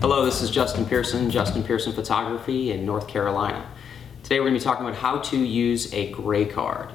Hello, this is Justin Pearson, Justin Pearson Photography in North Carolina. Today we're going to be talking about how to use a gray card.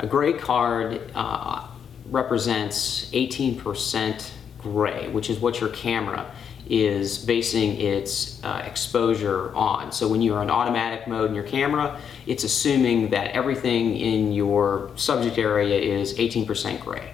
A gray card uh, represents 18% gray, which is what your camera is basing its uh, exposure on. So when you're in automatic mode in your camera, it's assuming that everything in your subject area is 18% gray.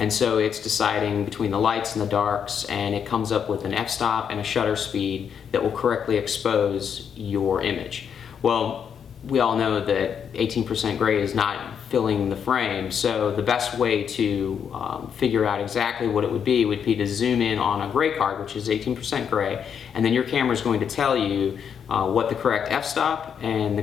And so it's deciding between the lights and the darks, and it comes up with an f-stop and a shutter speed that will correctly expose your image. Well, we all know that 18% gray is not filling the frame, so the best way to um, figure out exactly what it would be would be to zoom in on a gray card, which is 18% gray, and then your camera is going to tell you uh, what the correct f-stop and the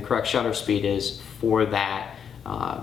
correct shutter speed is for that uh,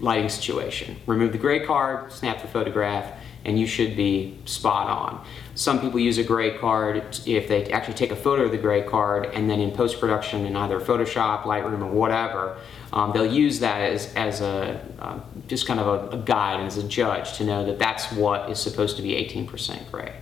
lighting situation. Remove the gray card, snap the photograph, and you should be spot on. Some people use a gray card if they actually take a photo of the gray card and then in post-production in either Photoshop, Lightroom, or whatever, um, they'll use that as, as a uh, just kind of a, a guide and as a judge to know that that's what is supposed to be 18% gray.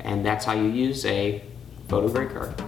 And that's how you use a photo gray card.